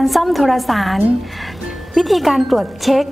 การซ่อมโทรสาร วิธีการตรวจเช็ค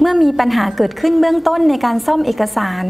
เมื่อมีปัญหาเกิดขึ้นเบื้องต้นในการซ่อมเอกสาร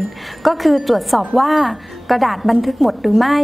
ก็คือตรวจสอบว่ากระดาษบันทึกหมดหรือไม่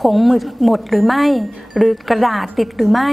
ผงหมึกหมดหรือไม่ หรือกระดาษติดหรือไม่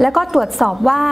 แล้วก็ตรวจสอบว่า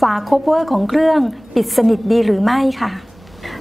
ฝาโคเวอร์ของเครื่องปิดสนิทดีหรือไม่ค่ะ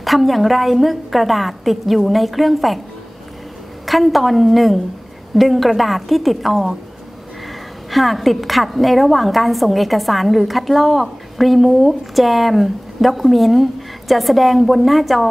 ทำอย่างไรเมื่อกระดาษติดอยู่ในเครื่องแฟกขั้นตอน 1. ดึงกระดาษที่ติดออก หากติดขัดในระหว่างการส่งเอกสารหรือคัดลอก remove jam document จะแสดงบนหน้าจอ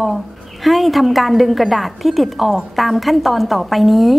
ให้ทำการดึงกระดาษที่ติดออกตามขั้นตอนต่อไปนี้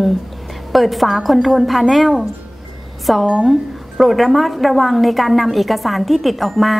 1. เปิดฝาคอนโทรลพาเนล 2. โปรดระมัดระวังในการนำเอกสารที่ติดออกมา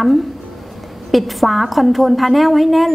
3. ปิดฝาคอนโทรลพาเนลให้แน่น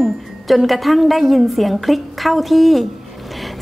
จนกระทั่งได้ยินเสียงคลิกเข้าที่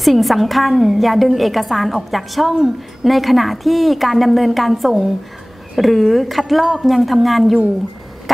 สิ่งสำคัญอย่าดึงเอกสารออกจากช่อง ในขณะที่การดำเนินการส่ง หรือคัดลอกยังทำงานอยู่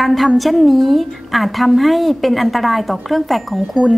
การทำเช่นนี้อาจทำให้เป็นอันตรายต่อเครื่องแฟกของคุณ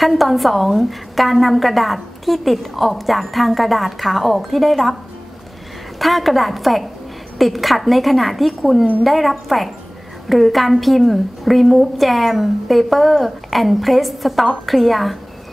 ขั้นตอน 2 การนำกระดาษที่ติดออกจากทางกระดาษขาออกที่ได้รับ ถ้ากระดาษแฟกติดขัดในขณะที่คุณได้รับแฟกหรือการพิมพ์ remove jam paper and press stop clear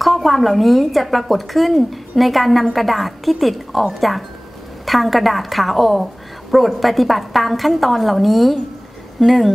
ข้อความเหล่านี้จะปรากฏขึ้นในการนำกระดาษที่ติดออกจากทางกระดาษขาออก โปรดปฏิบัติตามขั้นตอนเหล่านี้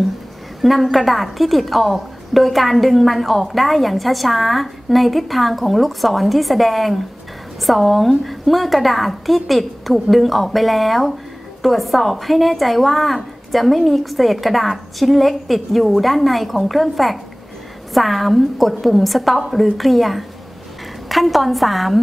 1. นำกระดาษที่ติดออก โดยการดึงมันออกได้อย่างช้าๆ ในทิศทางของลูกศรที่แสดง 2. เมื่อกระดาษที่ติดถูกดึงออกไปแล้ว ตรวจสอบให้แน่ใจว่าจะไม่มีเศษกระดาษชิ้นเล็กติดอยู่ด้านในของเครื่องแฟก 3. กดปุ่ม stop หรือเคลียร์ ขั้นตอน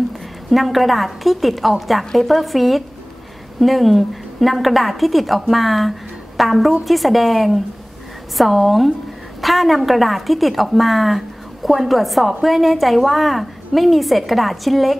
3. นำกระดาษที่ติดออกจาก paper feed 1. นำกระดาษที่ติดออกมา ตามรูปที่แสดง 2. ถ้านำกระดาษที่ติดออกมา ควรตรวจสอบเพื่อให้แน่ใจว่า ไม่มีเศษกระดาษชิ้นเล็ก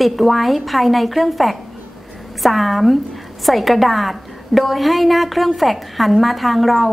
ติดไว้ภายในเครื่องแฟก 3. ใส่กระดาษโดยให้หน้าเครื่องแฟกหันมาทางเรา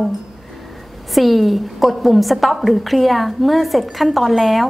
4. กดปุ่ม stop หรือเคลียร์เมื่อเสร็จขั้นตอนแล้ว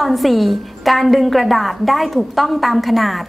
ตอน 4. การดึงกระดาษได้ถูกต้องตามขนาด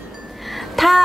ถ้า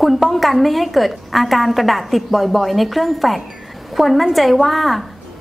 คุณป้องกันไม่ให้เกิดอาการกระดาษติดบ่อยๆ ในเครื่องแฟกควรมั่นใจว่า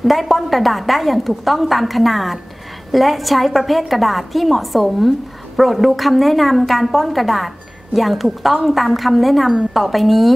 ได้ป้อนกระดาษได้อย่างถูกต้องตามขนาด และใช้ประเภทกระดาษที่เหมาะสม โปรดดูคำแนะนำการป้อนกระดาษอย่างถูกต้องตามคำแนะนำต่อไปนี้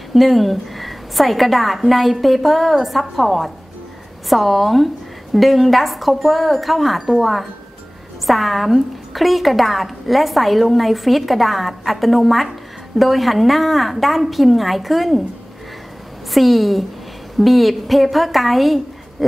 1. ใส่กระดาษใน Paper Support 2. ดึง Dust Cover เข้าหาตัว 3. คลี่กระดาษและใส่ลงในฟีดกระดาษอัตโนมัติ โดยหันหน้าด้านพิมพ์หงายขึ้น 4. บีบ Paper Guide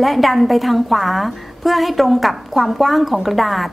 และดันไปทางขวา เพื่อให้ตรงกับความกว้างของกระดาษ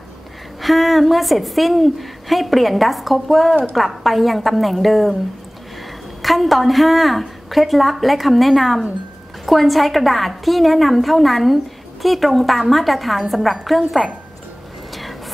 5. เมื่อเสร็จสิ้นให้เปลี่ยน Dust Cover กลับไปยังตำแหน่งเดิม ขั้นตอน 5 เคล็ดลับและคำแนะนำควรใช้กระดาษที่แนะนำเท่านั้น ที่ตรงตามมาตรฐานสำหรับเครื่องแฟก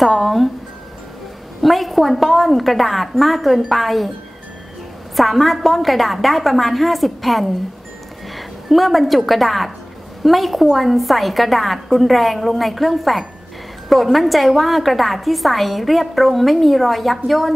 2. ไม่ควรป้อนกระดาษมากเกินไป สามารถป้อนกระดาษได้ประมาณ 50 แผ่น เมื่อบรรจุกระดาษไม่ควรใส่กระดาษรุนแรงลงในเครื่องแฟกโปรดมั่นใจว่ากระดาษที่ใส่เรียบตรงไม่มีรอยยับย่น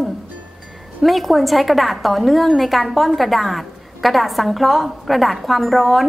ไม่ควรใช้กระดาษต่อเนื่องในการป้อนกระดาษ กระดาษสังเคราะห์ กระดาษความร้อน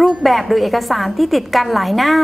รูปแบบหรือเอกสารที่ติดกันหลายหน้า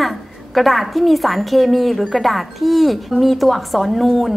กระดาษที่มีสารเคมีหรือกระดาษที่มีตัวอักษรนูน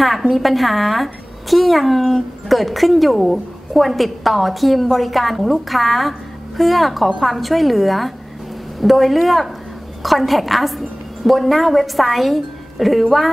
หากมีปัญหาที่ยังเกิดขึ้นอยู่ ควรติดต่อทีมบริการของลูกค้า เพื่อขอความช่วยเหลือ โดยเลือก contact us บนหน้าเว็บไซต์ หรือว่า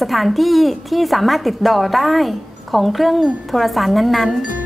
สถานที่ที่สามารถติดต่อได้ของเครื่องโทรศัพท์นั้นๆ